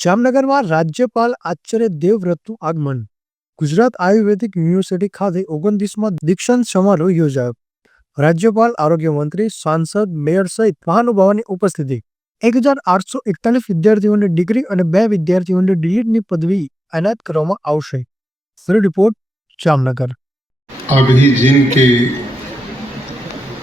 જામનગરમાં રાજ્યપાલ આચાર્ય દેવવ્રતનું આગમન ગુજરાત આયુર્વેદિક યુનિવર્સિટી ખાતે ઓગણત્રીસમાં દીક્ષાંત સમારોહ યોજાયો રાજ્યપાલ આરોગ્ય મંત્રી સાંસદ મેયર સહિત મહાનુભાવોની ઉપસ્થિતિ એક હજાર આઠસો એકતાલીસ વિદ્યાર્થીઓને ડિગ્રી અને બે વિદ્યાર્થીઓને ડીલીટની પદવી એનાયત કરવામાં આવશે બ્યુરો રિપોર્ટ જામનગર अभी जिनके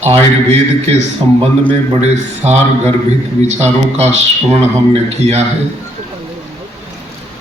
आयुर्वेद के संबंध में बड़े सार गर्भित विचारों का श्रवण हमने किया है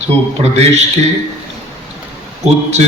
जो प्रदेश के उच्च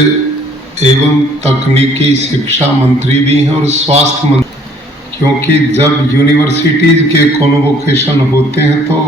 एवं तकनीकी शिक्षा मंत्री भी हैं और स्वास्थ्य मंत्री। क्योंकि जब यूनिवर्सिटीज के कॉन्वोकेशन होते हैं तो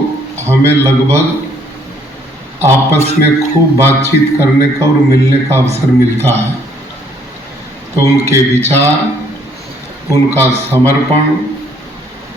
हमें लगभग आपस में खूब बातचीत करने का और मिलने का अवसर मिलता है। तो उनके विचार, उनका समर्पण,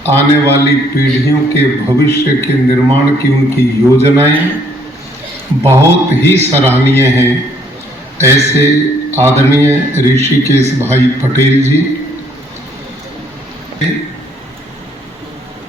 आने वाली पीढ़ियों के भविष्य के निर्माण की उनकी योजनाएँ बहुत ही सराहनीय हैं। ऐसे आदरणीय ऋषिकेश भाई पटेल जी,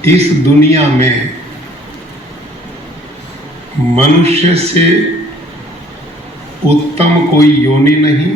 इस दुनिया में मनुष्य से उत्तम कोई योनि नहीं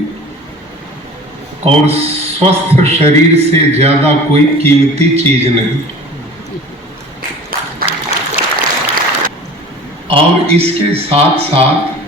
और स्वस्थ शरीर से ज़्यादा कोई कीमती चीज़ नहीं। और इसके साथ साथ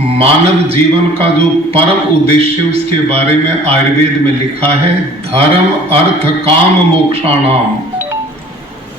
मानव जीवन का जो परम उद्देश्य उसके बारे में आयुर्वेद में लिखा है, धर्म, अर्थ, काम, मोक्षाणाम,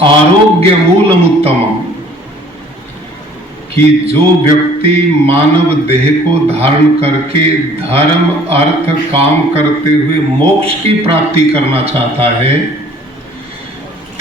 आरोग्य मूलम उत्तमम, कि जो व्यक्ति मानव देह को धारण करके धर्म, अर्थ, काम करते हुए मोक्ष की प्राप्ति करना चाहता है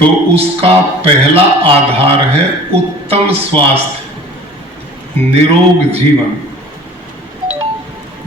तो उसका पहला आधार है उत्तम स्वास्थ्य, निरोग जीवन।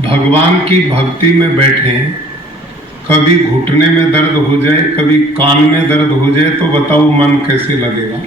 भगवान की भक्ति में बैठे, कभी घुटने में दर्द हो जाए, कभी कान में दर्द हो जाए तो बताओ मन कैसे लगेगा?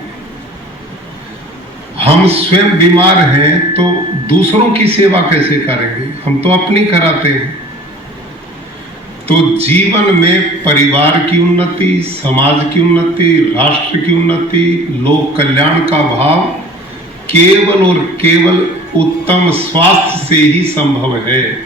हम स्वयं बीमार हैं तो दूसरों की सेवा कैसे करेंगे? हम तो अपनी कराते हैं। तो जीवन में परिवार की उन्नति, समाज की उन्नति, राष्ट्र की उन्नति, लोक कल्याण का भाव केवल और केवल उत्तम स्वास्थ्य से ही संभव है।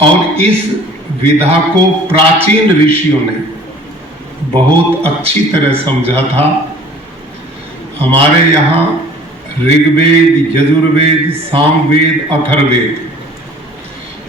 और इस विधा को प्राचीन ऋषियों ने बहुत अच्छी तरह समझा था। हमारे यहाँ ऋग्वेद, यजुर्वेद, सामवेद, अथर्वेद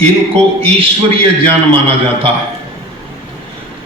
इनको ईश्वरीय ज्ञान माना जाता है।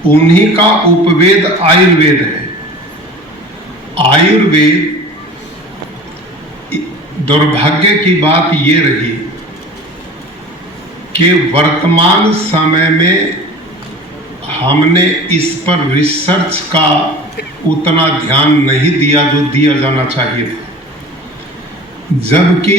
उन्हीं का उपवेद आयुर्वेद है। आयुर्वेद दुर्भाग्य की बात ये रही कि वर्तमान समय में हमने इस पर रिसर्च का उतना ध्यान नहीं दिया जो दिया जाना चाहिए जबकि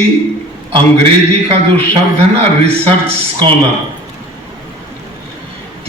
अंग्रेज़ी का जो शब्द है ना रिसर्च स्कॉलर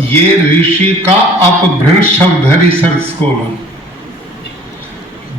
ये ऋषि का अपभ्रंश शब्द है रिसर्च स्कॉलर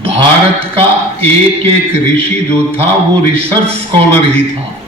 भारत का एक एक ऋषि जो था, वो रिसर्च स्कॉलर ही था।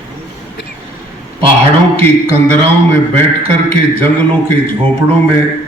पहाड़ों की कंदराओं में बैठ कर के जंगलों के झोपड़ों में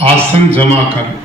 आसन जमा कर।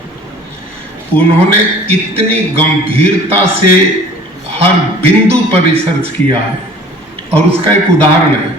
उन्होंने इतनी गंभीरता से हर बिंदु पर रिसर्च किया है। और उसका एक उदाहरण है।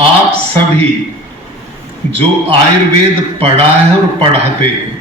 आप सभी जो आयुर्वेद पढ़ा है और पढ़ाते हैं,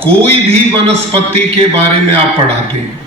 कोई भी वनस्पति के बारे में आप पढ़ाते हैं,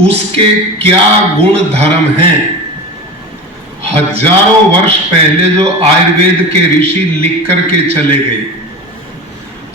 उसके क्या गुण धर्म हैं? हज़ारों वर्ष पहले जो आयुर्वेद के ऋषि लिख करके चले गए,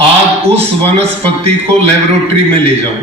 आज उस वनस्पति को लेबोरेटरी में ले जाओ।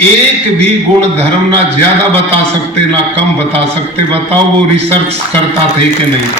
एक भी गुण धर्म ना ज़्यादा बता सकते, ना कम बता सकते। बताओ, वो रिसर्च करता थे कि नहीं?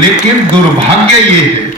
लेकिन दुर्भाग्य ये है,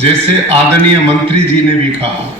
जैसे आदरणीय मंत्री जी ने भी कहा,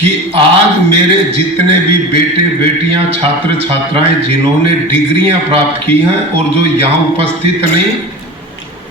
कि आज मेरे जितने भी बेटे, बेटियाँ, छात्र, छात्राएँ, जिन्होंने डिग्रियाँ प्राप्त की हैं और जो यहाँ उपस्थित नहीं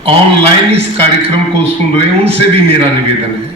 ऑनलाइन इस कार्यक्रम को सुन रहे हैं, उनसे भी मेरा निवेदन है।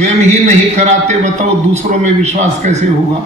स्वयं ही नहीं कराते, बताओ दूसरों में विश्वास कैसे होगा?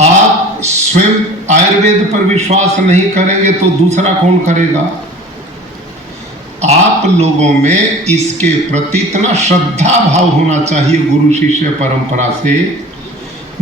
आप स्वयं आयुर्वेद पर विश्वास नहीं करेंगे तो दूसरा कौन करेगा? आप लोगों में इसके प्रति इतना श्रद्धा भाव होना चाहिए गुरु शिष्य परंपरा से,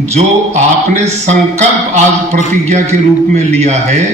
जो आपने संकल्प आज प्रतिज्ञा के रूप में लिया है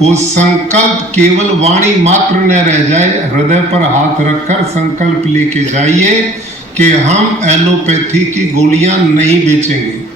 वो संकल्प केवल वाणी मात्र न रह जाए, हृदय पर हाथ रखकर संकल्प लेके जाइए कि हम एलोपैथी की गोलियाँ नहीं बेचेंगे।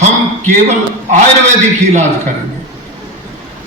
हम केवल आयुर्वेदिक इलाज करेंगे।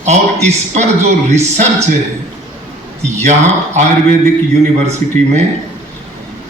और इस पर जो रिसर्च है, यहाँ आयुर्वेदिक यूनिवर्सिटी में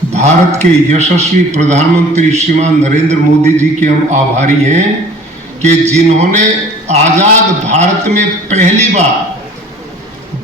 भारत के यशस्वी प्रधानमंत्री श्रीमान नरेंद्र मोदी जी के हम आभारी हैं। कि जिन्होंने आजाद भारत में पहली बार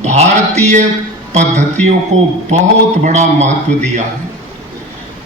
भारतीय पद्धतियों को बहुत बड़ा महत्व दिया है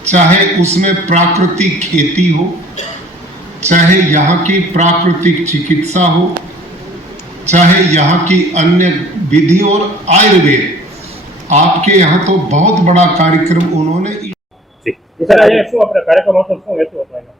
चाहे उसमें प्राकृतिक खेती हो चाहे यहाँ की प्राकृतिक चिकित्सा हो चाहे यहाँ की अन्य विधि और आयुर्वेद आपके यहाँ तो बहुत बड़ा कार्यक्रम उन्होंने સર આજે શું આપણે કાર્યક્રમ હતો શું હેતુ હતો એનો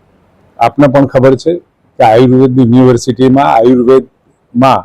આપને પણ ખબર છે કે આયુર્વેદ યુનિવર્સિટીમાં, આયુર્વેદમાં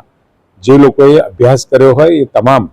જે લોકોએ અભ્યાસ કર્યો હોય એ તમામ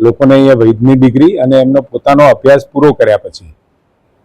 લોકોને અહીંયા વૈદની ડિગ્રી અને એમનો પોતાનો અભ્યાસ પૂરો કર્યા પછી.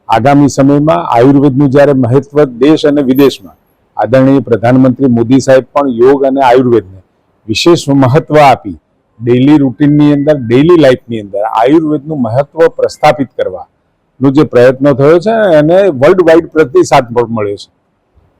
આગામી સમયમાં આયુર્વેદનું જ્યારે મહત્વ દેશ અને વિદેશમાં, આદરણીય પ્રધાનમંત્રી મોદી સાહેબ પણ યોગ અને આયુર્વેદને વિશેષ મહત્વ આપી ડેઇલી રૂટીનની અંદર, ડેઇલી લાઈફની અંદર આયુર્વેદનું મહત્વ પ્રસ્થાપિત કરવાનો જે પ્રયત્નો થયો છે એને વર્લ્ડ વાઇડ પ્રતિસાદ મળ્યો છે.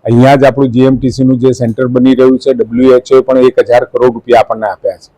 અહીંયા જ આપણું જીએમટીસીનું જે સેન્ટર બની રહ્યું છે WHO પણ એક હજાર કરોડ રૂપિયા આપણને આપ્યા છે.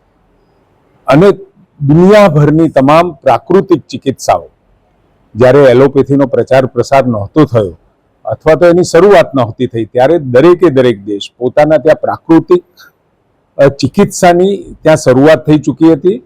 અને દુનિયાભરની તમામ પ્રાકૃતિક ચિકિત્સાઓ, જ્યારે એલોપેથીનો પ્રચાર પ્રસાર નહોતો થયો, અથવા તો એની શરૂઆત નહોતી થઈ, ત્યારે દરેકે દરેક દેશ પોતાના ત્યાં પ્રાકૃતિક ચિકિત્સાની ત્યાં શરૂઆત થઈ ચૂકી હતી.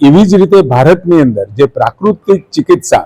એવી જ રીતે ભારતની અંદર જે પ્રાકૃતિક ચિકિત્સા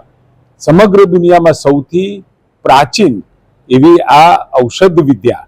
સમગ્ર દુનિયામાં સૌથી પ્રાચીન એવી આ ઔષધ વિદ્યા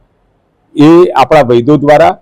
એ આપણા વૈદો દ્વારા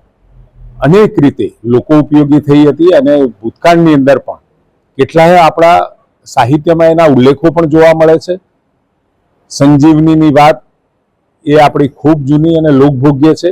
અનેક રીતે લોકો ઉપયોગી થઈ હતી અને ભૂતકાળની અંદર પણ કેટલાય આપણા સાહિત્યમાં એના ઉલ્લેખો પણ જોવા મળે છે. સંજીવનીની વાત એ આપણી ખૂબ જૂની અને લોકભોગ્ય છે.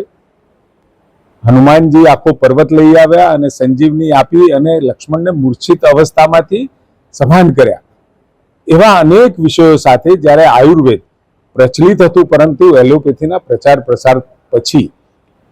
હનુમાનજી આખો પર્વત લઈ આવ્યા અને સંજીવની આપી અને લક્ષ્મણને મૂર્છિત અવસ્થામાંથી સભાન કર્યા. એવા અનેક વિષયો સાથે જ્યારે આયુર્વેદ પ્રચલિત હતું, પરંતુ એલોપેથીના પ્રચાર પ્રસાર પછી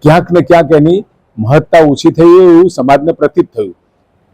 ક્યાંક ને ક્યાંક એની મહત્તા ઓછી થઈ એવું સમાજને પ્રતીત થયું.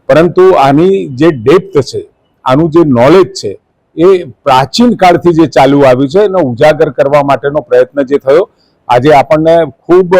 પરંતુ આની જે ડેપ્થ છે, આનું જે નોલેજ છે, એ પ્રાચીન કાળથી જે ચાલુ આવ્યું છે, એનો ઉજાગર કરવા માટેનો પ્રયત્ન જે થયો, આજે આપણને ખૂબ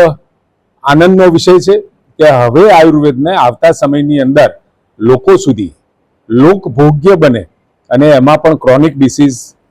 આનંદનો વિષય છે કે હવે આયુર્વેદને આવતા સમયની અંદર લોકો સુધી લોકભોગ્ય બને અને એમાં પણ ક્રોનિક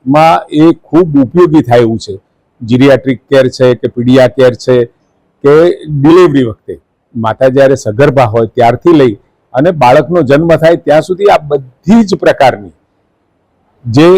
ડિસીઝમાં એ ખૂબ ઉપયોગી થાય એવું છે. જીરિયાટ્રિક કેર છે કે પીડિયા કેર છે કે ડિલિવરી વખતે. માતા જ્યારે સગર્ભા હોય ત્યારથી લઈ અને બાળકનો જન્મ થાય ત્યાં સુધી આ બધી જ પ્રકારની જે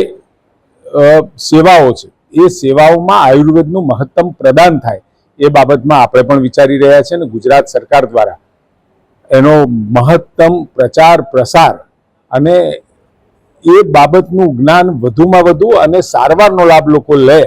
સેવાઓ છે, એ સેવાઓમાં આયુર્વેદનું મહત્તમ પ્રદાન થાય એ બાબતમાં આપણે પણ વિચારી રહ્યા છે અને ગુજરાત સરકાર દ્વારા એનો મહત્તમ પ્રચાર પ્રસાર અને એ બાબતનું જ્ઞાન વધુમાં વધુ અને સારવારનો લાભ લોકો લે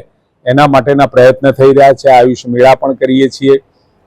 એના માટેના પ્રયત્ન થઈ રહ્યા છે. આયુષ મેળા પણ કરીએ છીએ.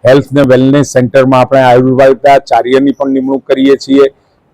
હેલ્થ ને વેલનેસ સેન્ટરમાં આપણે આયુર્વેદાચાર્યની પણ નિમણૂક કરીએ છીએ.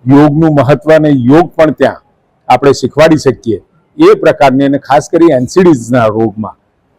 યોગનું મહત્વ અને યોગ પણ ત્યાં આપણે શીખવાડી શકીએ. એ પ્રકારની અને ખાસ કરી એનસીડીઝના રોગમાં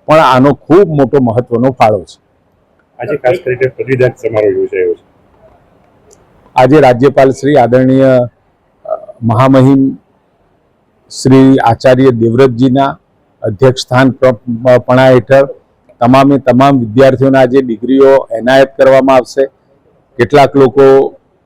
પણ આનો ખૂબ મોટો મહત્વનો ફાળો છે. આજે ખાસ કરીને પદવીદાન સમારોહ યોજાયો છે. આજે રાજ્યપાલ શ્રી આદરણીય મહામહિમ શ્રી આચાર્ય દેવવ્રતજીના અધ્યક્ષ સ્થાન પણા હેઠળ તમામે તમામ વિદ્યાર્થીઓના આજે ડિગ્રીઓ એનાયત કરવામાં આવશે, કેટલાક લોકો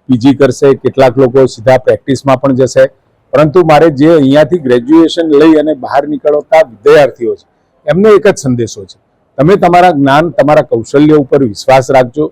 પીજી કરશે, કેટલાક લોકો સીધા પ્રેક્ટિસમાં પણ જશે. પરંતુ મારે જે અહીંયાથી ગ્રેજ્યુએશન લઈ અને બહાર નીકળતા વિદ્યાર્થીઓ છે, એમને એક જ સંદેશો છે. તમે તમારા જ્ઞાન, તમારા કૌશલ્ય ઉપર વિશ્વાસ રાખજો.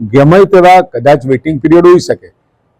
ગમે તેવા કદાચ વેઇટિંગ પિરિયડ હોઈ શકે,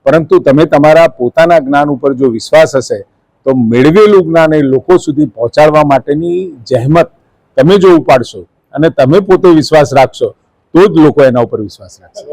પરંતુ તમે તમારા પોતાના જ્ઞાન ઉપર જો વિશ્વાસ હશે તો મેળવેલું જ્ઞાન એ લોકો સુધી પહોંચાડવા માટેની જહેમત તમે જો ઉપાડશો અને તમે પોતે વિશ્વાસ રાખશો તો જ લોકો એના ઉપર વિશ્વાસ રાખશે.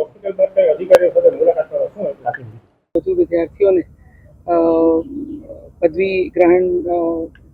વિદ્યાર્થીઓને પદવી ગ્રહણ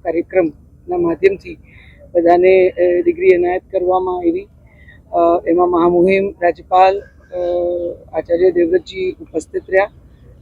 કાર્યક્રમના માધ્યમથી બધાને ડિગ્રી એનાયત કરવામાં આવી. એમાં મહામુહિમ રાજ્યપાલ આચાર્ય દેવવ્રતજી ઉપસ્થિત રહ્યા.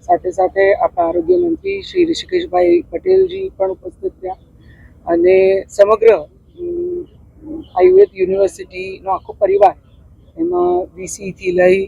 સાથે સાથે આપણા આરોગ્ય મંત્રી શ્રી ઋષિકેશભાઈ પટેલજી પણ ઉપસ્થિત રહ્યા. અને સમગ્ર આયુર્વેદ યુનિવર્સિટીનો આખો પરિવાર એમાં વીસીથી લઈ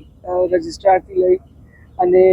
રજિસ્ટ્રારથી લઈ અને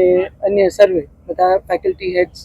અન્ય સર્વે બધા ફેકલ્ટી હેડ્સ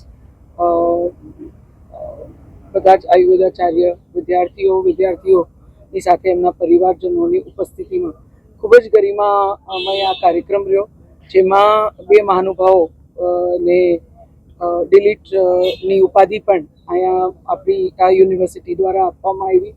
બધા જ આયુર્વેદાચાર્ય, વિદ્યાર્થીઓ, વિદ્યાર્થીઓની સાથે એમના પરિવારજનોની ઉપસ્થિતિમાં ખૂબ જ ગરિમામય આ કાર્યક્રમ રહ્યો, જેમાં બે મહાનુભાવો ને ડિલીટની ઉપાધિ પણ અહીંયા આપણી, આ યુનિવર્સિટી દ્વારા આપવામાં આવી.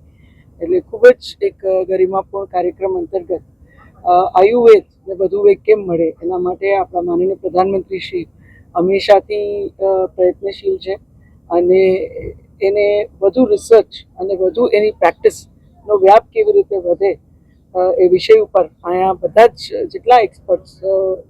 એટલે ખૂબ જ એક ગરિમાપૂર્ણ કાર્યક્રમ અંતર્ગત આયુર્વેદ ને વધુ વેગ કેમ મળે એના માટે આપણા માનનીય પ્રધાનમંત્રી શ્રી હંમેશાથી પ્રયત્નશીલ છે. અને એને વધુ રિસર્ચ અને વધુ એની પ્રેક્ટિસનો વ્યાપ કેવી રીતે વધે એ વિષય ઉપર અહીંયા બધા જ જેટલા એક્સપર્ટ્સ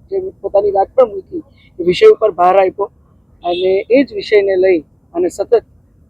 જે પોતાની વાત પણ મૂકી વિષય ઉપર ભાર આપ્યો અને એ જ વિષયને લઈ અને સતત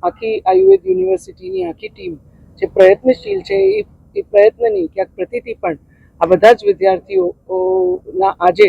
આખી આયુર્વેદ યુનિવર્સિટીની આખી ટીમ જે પ્રયત્નશીલ છે, એ એ પ્રયત્નની ક્યાંક પ્રતિથી પણ આ બધા જ વિદ્યાર્થીઓના આજે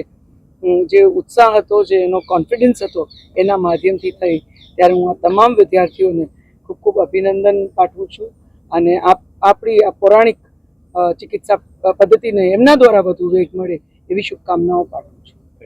જે ઉત્સાહ હતો, જે એનો કોન્ફિડન્સ હતો, એના માધ્યમથી થઈ. ત્યારે હું આ તમામ વિદ્યાર્થીઓને ખૂબ ખૂબ અભિનંદન પાઠવું છું અને આપ, આપણી આ પૌરાણિક ચિકિત્સા પદ્ધતિને એમના દ્વારા વધુ વેગ મળે એવી શુભકામનાઓ પાઠવું